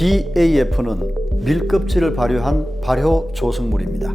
BAF는 밀껍질을 발효한 발효 조성물입니다.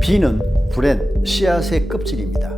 B는 불엔 씨앗의 껍질입니다.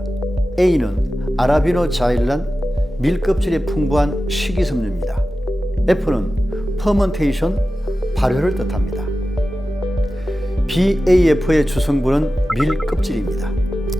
A는 아라비노 자일란 밀껍질이 풍부한 식이섬유입니다. F는 퍼먼테이션 발효를 뜻합니다. BAF의 주성분은 밀껍질입니다.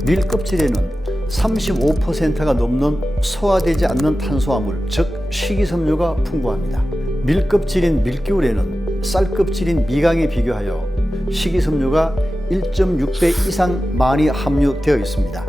밀껍질에는 35%가 넘는 소화되지 않는 탄수화물, 즉 식이섬유가 풍부합니다. 밀껍질인 밀기울에는 쌀껍질인 미강에 비교하여 식이섬유가 1.6배 이상 많이 함유되어 있습니다.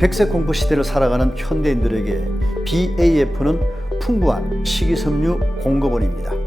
백색 공포 시대를 살아가는 현대인들에게 BAF는 풍부한 식이섬유 공급원입니다.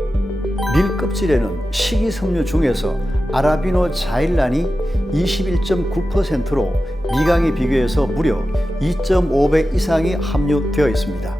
밀 껍질에는 식이섬유 중에서 아라비노 자일란이 21.9%로 미강에 비교해서 무려 2.5배 이상이 함유되어 있습니다.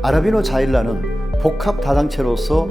아라비노 자일란은 복합 다당체로서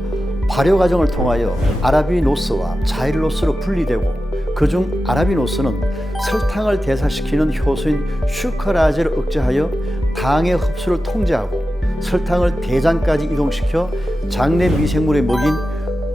발효 과정을 통하여 아라비노스와 자일로스로 분리되고 그중 아라비노스는 설탕을 대사시키는 효소인 슈커라제를 억제하여 당의 흡수를 통제하고 설탕을 대장까지 이동시켜 장내 미생물에 먹인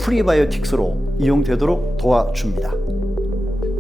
프리바이오틱스로 이용되도록 도와줍니다.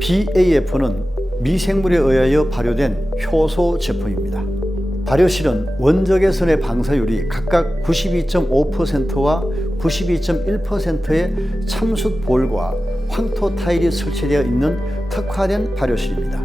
BAF는 미생물에 의하여 발효된 효소 제품입니다. 발효실은 원적외 선의 방사율이 각각 92.5%와 92.1%의 참숯 볼과 황토 타일이 설치되어 있는 특화된 발효실입니다.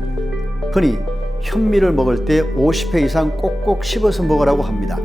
흔히 현미를 먹을 때 50회 이상 꼭꼭 씹어서 먹으라고 합니다.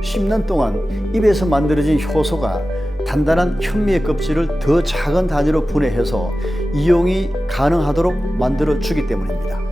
씹는 동안 입에서 만들어진 효소가 단단한 현미의 껍질을 더 작은 단위로 분해해서 이용이 가능하도록 만들어 주기 때문입니다.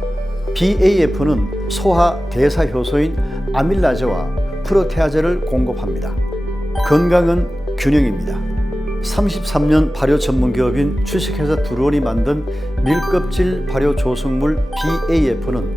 BAF는 소화 대사 효소인 아밀라제와 프로테아제를 공급합니다. 건강은 균형입니다. 33년 발효 전문 기업인 주식회사 두론이 만든 밀껍질 발효 조성물 BAF는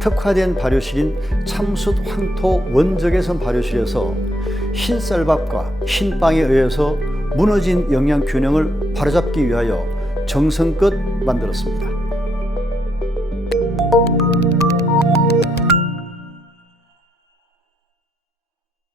특화된 발효실인 참숯 황토 원적외선 발효실에서 흰쌀밥과 흰빵에 의해서 무너진 영양 균형을 바로잡기 위하여 정성껏 만들었습니다.